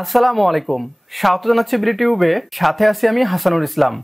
আসসালামু আলাইকুম। স্বাগত জানাচ্ছি ব্রিটিউবে সাথে আছি আমি হাসানুর ইসলাম।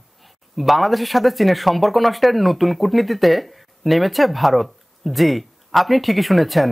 বাংলাদেশের সাথে চীনের সম্পর্ক নষ্টের নতুন কূটনীতিতে নেমেছে ভারত। জি, আপনি ঠিকই শুনেছেন।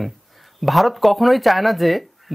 ভারত কখনোই চায় না যে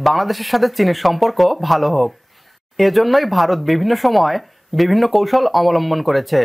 বাংলাদেশের সাথে চীনের সম্পর্ক ভালো হোক। এজন্যই ভারত বিভিন্ন সময় বিভিন্ন কৌশল অবলম্বন করেছে।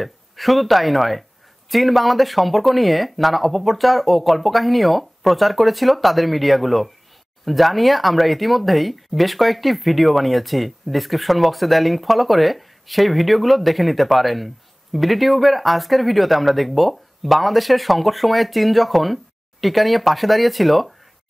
শুধু তাই নয় চীন বাংলাদেশ সম্পর্ক নিয়ে নানা অপপ্রচার ও কল্পকাহিনীও প্রচার করেছিল তাদের মিডিয়াগুলো। যা নিয়ে আমরা ইতিমধ্যেই বেশ কয়েকটি ভিডিও বানিয়েছি। ডিসক্রিপশন বক্সে দেওয়া লিঙ্ক ফলো করে সেই ভিডিওগুলো দেখে নিতে পারেন। বিডিটিউবের আজকের ভিডিওতে আমরা দেখব বাংলাদেশের সংকট সময়ে চীন যখন টিকা নিয়ে পাশে দাঁড়িয়েছিল,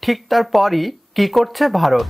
ঠিক তারপরই কি করছে ভারত?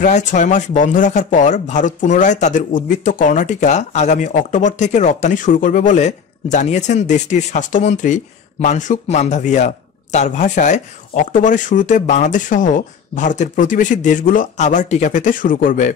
প্রায় ছয় মাস বন্ধ রাখার পর ভারত পুনরায় তাদের উদ্বৃত্ত করোনা টিকা আগামী অক্টোবর থেকে রপ্তানি শুরু করবে বলে জানিয়েছেন দেশটির স্বাস্থ্যমন্ত্রী মানসুক মান্ধাভিয়া। তার ভাষায়, অক্টোবরের শুরুতে বাংলাদেশ সহ ভারতের প্রতিবেশী দেশগুলো আবার টিকা পেতে শুরু করবে।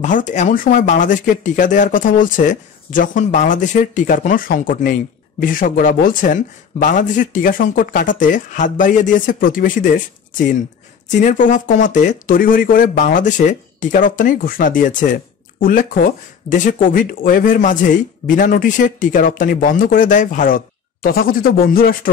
ভারত এমন সময় বাংলাদেশকে টিকা দেওয়ার কথা বলছে, যখন বাংলাদেশের টিকার কোনো সংকট নেই। বিশেষজ্ঞরা বলছেন, বাংলাদেশের টিকা সংকট কাটাতে হাত বাড়িয়ে দিয়েছে প্রতিবেশী দেশ চীন। চীনের প্রভাব কমাতে তড়িঘড়ি করে বাংলাদেশে টিকা রপ্তানির ঘোষণা দিয়েছে। উল্লেখ্য, দেশে কোভিড ওয়েভের মাঝেই বিনা নোটিশে টিকা রপ্তানি বন্ধ করে দেয় ভারত। তথাকথিত বন্ধুরাষ্ট্র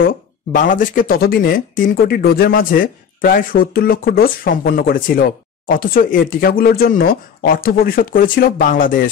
বাংলাদেশকে ততদিনে তিন কোটি ডোজের মাঝে প্রায় সত্তর লক্ষ ডোজ সম্পন্ন করেছিল, অথচ এ টিকাগুলোর জন্য অর্থ পরিশোধ করেছিল বাংলাদেশ।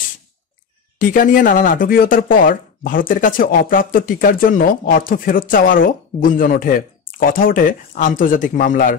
টিকা নিয়ে নানা নাটকীয়তার পর ভারতের কাছে অপ্রাপ্ত টিকার জন্য অর্থ ফেরত চাওয়ারও গুঞ্জন ওঠে। কথা ওঠে আন্তর্জাতিক মামলার।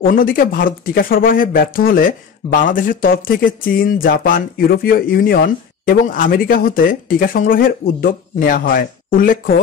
অন্যদিকে ভারত টিকা সরবরাহে ব্যর্থ হলে বাংলাদেশের তরফ থেকে চীন, জাপান, ইউরোপীয় ইউনিয়ন এবং আমেরিকা হতে টিকা সংগ্রহের উদ্যোগ নেওয়া হয়। উল্লেখ্য,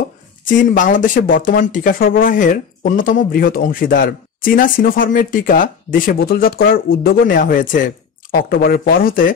চীন বাংলাদেশে বর্তমান টিকা সরবরাহের অন্যতম বৃহৎ অংশীদার। চীনা সিনোফার্মের টিকা দেশে বোতলজাত করার উদ্যোগও নেওয়া হয়েছে। অক্টোবরের পর হতে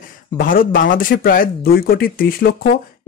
ভারত বাংলাদেশে প্রায় দুই কোটি ত্রিশ লক্ষ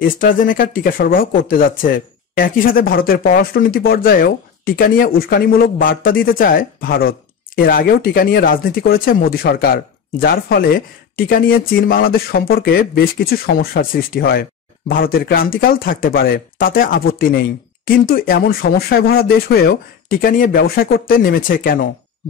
এস্ট্রাজেনেকার টিকা সরবরাহ করতে যাচ্ছে। একই সাথে ভারতের পররাষ্ট্রনীতি পর্যায়েও টিকা নিয়ে উস্কানিমূলক বার্তা দিতে চায় ভারত। এর আগেও টিকা নিয়ে রাজনীতি করেছে মোদী সরকার, যার ফলে টিকা নিয়ে চীন বাংলাদেশ সম্পর্কে বেশ কিছু সমস্যার সৃষ্টি হয়। ভারতের ক্রান্তিকাল থাকতে পারে, তাতে আপত্তি নেই। কিন্তু এমন সমস্যায় ভরা দেশ হয়েও টিকা নিয়ে ব্যবসা করতে নেমেছে কেন?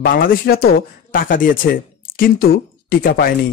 বাংলাদেশিরা তো টাকা দিয়েছে, কিন্তু টিকা পায়নি।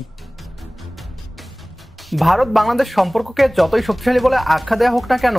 ভারত বাংলাদেশ সম্পর্ককে যতই শক্তিশালী বলে আখ্যা দেওয়া হোক না কেন,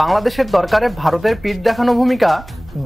বাংলাদেশের দরকারে ভারতের পিঠ দেখানো ভূমিকা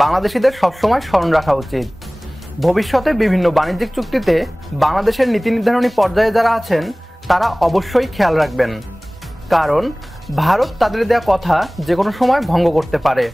বাংলাদেশিদের সবসময় স্মরণ রাখা উচিত। ভবিষ্যতে বিভিন্ন বাণিজ্যিক চুক্তিতে বাংলাদেশের নীতি নির্ধারণী পর্যায়ে যারা আছেন, তারা অবশ্যই খেয়াল রাখবেন। কারণ, ভারত তাদের দেয়া কথা যে কোনো সময় ভঙ্গ করতে পারে।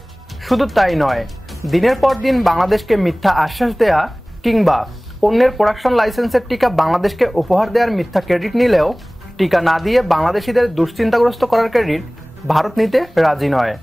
শুধু তাই নয়, দিনের পর দিন বাংলাদেশকে মিথ্যা আশ্বাস দেয়া কিংবা অন্যের প্রোডাকশন লাইসেন্সের টিকা বাংলাদেশকে উপহার দেওয়ার মিথ্যা ক্রেডিট নিলেও টিকা না দিয়ে বাংলাদেশিদের দুশ্চিন্তাগ্রস্ত করার ক্রেডিট ভারত নিতে রাজি নয়।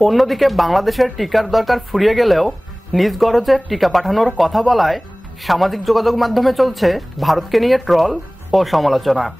অন্যদিকে বাংলাদেশের টিকার দরকার ফুরিয়ে গেলেও নিজ গরজে টিকা পাঠানোর কথা বলায় সামাজিক যোগাযোগ মাধ্যমে চলছে ভারতকে নিয়ে ট্রল ও সমালোচনা।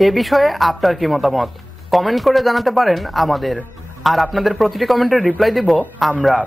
এ বিষয়ে আপনার কি মতামত? কমেন্ট করে জানাতে পারেন আমাদের। আর আপনাদের প্রতিটি কমেন্টের রিপ্লাই দিব আমরা।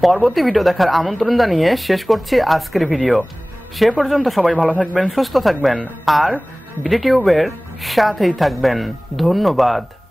পরবর্তী ভিডিও দেখার আমন্ত্রণ জানিয়ে শেষ করছি আজকের ভিডিও। সে পর্যন্ত সবাই ভালো থাকবেন, সুস্থ থাকবেন, আর বিডিটিউবের সাথেই থাকবেন। ধন্যবাদ।